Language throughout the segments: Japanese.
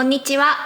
こんにちは。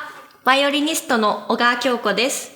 バイオリニストの小川京子です。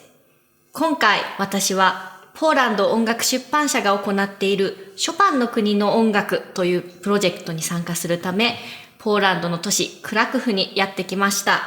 今回私はポーランド音楽出版社が行っているショパンの国の音楽というプロジェクトに参加するため、ポーランドの都市クラクフにやってきました。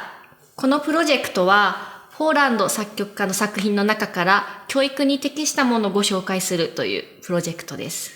このプロジェクトはポーランド作曲家の作品の中から教育に適したものをご紹介するというプロジェクトです。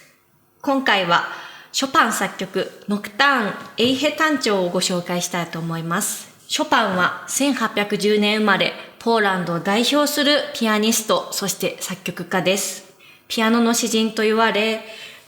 今回はショパン作曲ノクターンエイヘ単調をご紹介したいと思います。ショパンは1810年生まれ、ポーランドを代表するピアニスト、そして作曲家です。ピアノの詩人と言われ、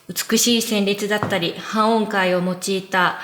美しい旋律だったり、半音階を用いた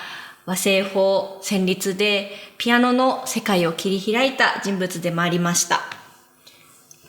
和製法旋律で、ピアノの世界を切り開いた人物でもありました。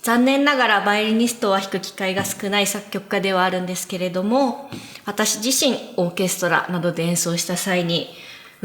残念ながらバイオリニストは弾く機会が少ない作曲家ではあるんですけれども、私自身オーケストラなどで演奏した際に、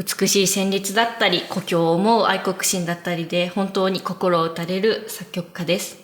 美しい旋律だったり、故郷を思う愛国心だったりで、本当に心を打たれる作曲家です。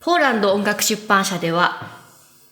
ポーランド音楽出版社では、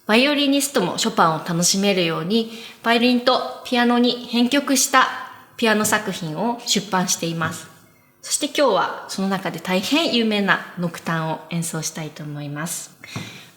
バイオリニストもショパンを楽しめるように、バイオリンとピアノに編曲したピアノ作品を出版しています。そして今日はその中で大変有名なノクターンを演奏したいと思います。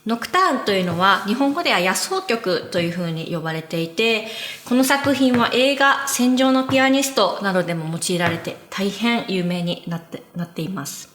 ノクターンというのは日本語では野草曲というふうに呼ばれていて、この作品は映画戦場のピアニストなどでも用いられて大変有名になってなっています。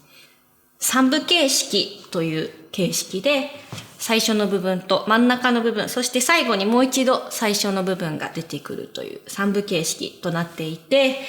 三部形式という形式で最初の部分と真ん中の部分、そして最後にもう一度最初の部分が出てくるという三部形式となっていて、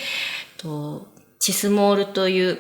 とチスモールという、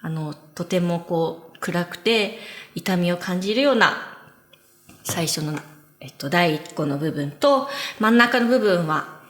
あの、とてもこう暗くて痛みを感じるような最初の、えっと、第一個の部分と真ん中の部分は、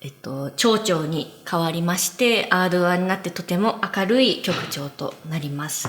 えっと、蝶々に変わりまして、アードアになってとても明るい曲調となります。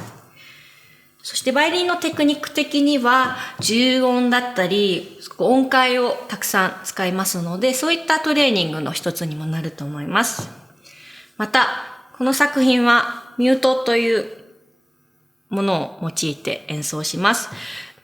そしてバイオリンのテクニック的には重音だったり音階をたくさん使いますのでそういったトレーニングの一つにもなると思います。またこの作品はミュートというものを用いて演奏します。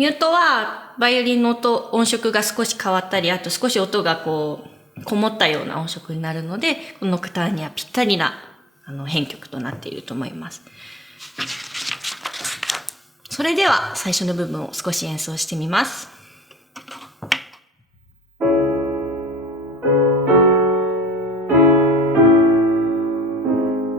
ミュートはバイオリンの音音色が少し変わったりあと少し音がこうこもったような音色になるのでこのノクターにはぴったりなあの編曲となっていると思います。それでは最初の部分を少し演奏してみます。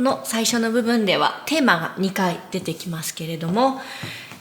この最初の部分ではテーマが2回出てきますけれども、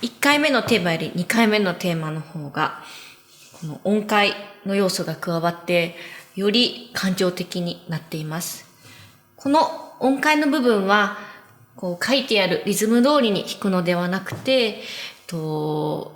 1回目のテーマより2回目のテーマの方が、この音階の要素が加わって、より感情的になっています。この音階の部分は、こう書いてあるリズム通りに弾くのではなくて、と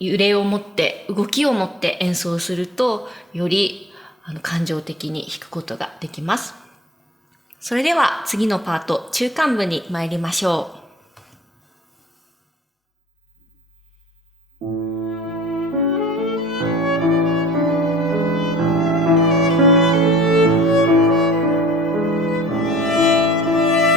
揺れを持って、動きを持って演奏すると、よりあの感情的に弾くことができます。それでは次のパート、中間部に参りましょう。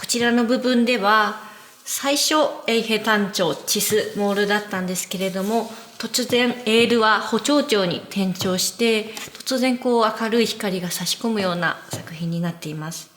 こちらの部分では最初エイヘ単調チスモールだったんですけれども突然エールは補聴長に転調して突然こう明るい光が差し込むような作品になっています。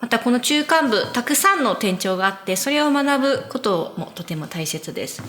またこの中間部たくさんの転調があってそれを学ぶこともとても大切です。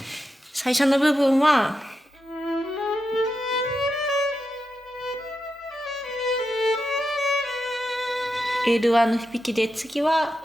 最初の部分はエール1の響きで次は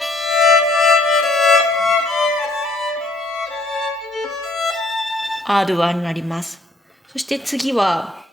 R1 になります。そして次は、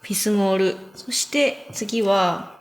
フィスモール。そして次は、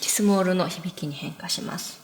チスモールの響きに変化します。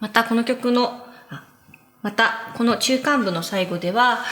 またこの曲の、またこの中間部の最後では、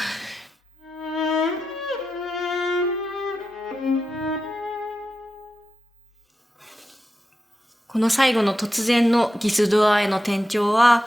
この最後の突然のギスドアへの転調は、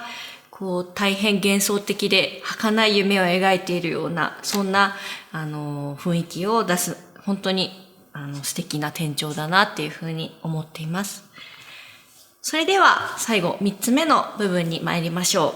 こう、大変幻想的で、儚い夢を描いているような、そんな、あの、雰囲気を出す、本当に、あの、素敵な転調だなっていうふうに思っています。それでは、最後、三つ目の部分に参りましょ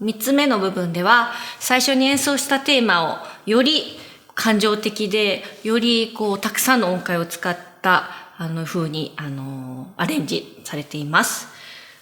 う。三つ目の部分では、最初に演奏したテーマを、より感情的で、より、こう、たくさんの音階を使った、あの風に、あの、アレンジされています。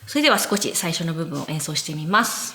それでは少し最初の部分を演奏してみます。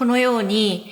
このように、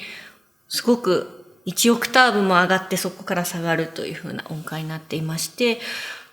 すごく1オクターブも上がってそこから下がるというふうな音階になっていまして、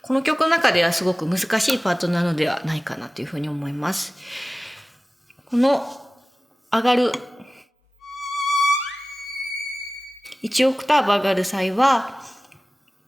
この曲の中ではすごく難しいパートなのではないかなというふうに思います。この上がる、1オクターブ上がる際は、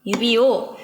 指を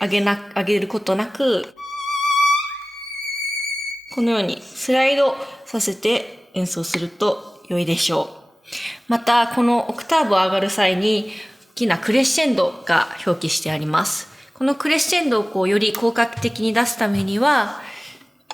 上げな、上げることなく、このようにスライドさせて演奏すると良いでしょう。また、このオクターブを上がる際に、大きなクレッシェンドが表記してあります。このクレッシェンドをこうより効果的に出すためには、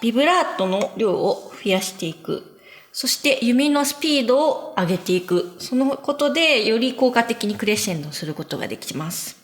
ビブラートの量を増やしていく。そして弓のスピードを上げていく。そのことでより効果的にクレッシェンドすることができます。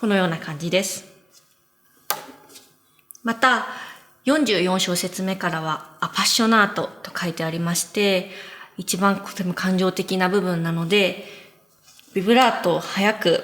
このような感じです。また、44小節目からは、アパッショナートと書いてありまして、一番とても感情的な部分なので、ビブラートを早く、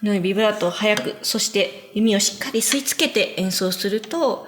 のビブラートを早く、そして弓をしっかり吸い付けて演奏すると、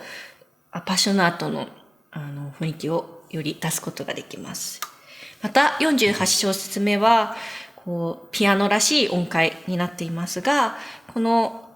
アパッショナートのあの雰囲気をより出すことができます。また48小節目は、こう、ピアノらしい音階になっていますが、この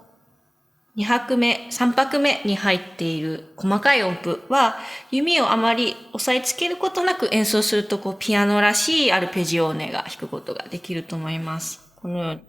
2拍目、3拍目に入っている細かい音符は、弓をあまり押さえつけることなく演奏すると、こう、ピアノらしいアルペジオーネが弾くことができると思います。このように。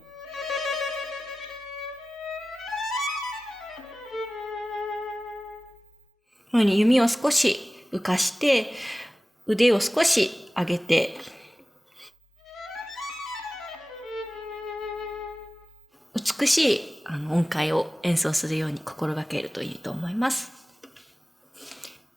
このように弓を少し浮かして、腕を少し上げて、美しいあの音階を演奏するように心がけるといいと思います。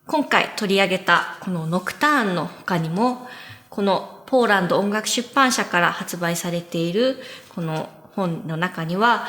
今回取り上げたこのノクターンの他にも、このポーランド音楽出版社から発売されているこの本の中には、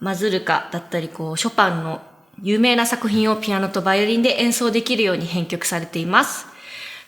マズルカだったり、こう、ショパンの有名な作品をピアノとバイオリンで演奏できるように編曲されています。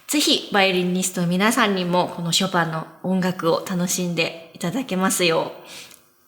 ぜひ、バイオリニストの皆さんにも、このショパンの音楽を楽しんでいただけますよ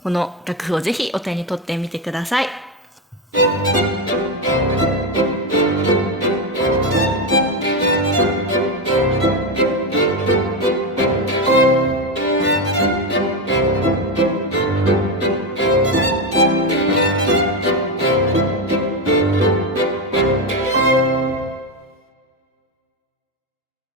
う、この楽譜をぜひお手に取ってみてください。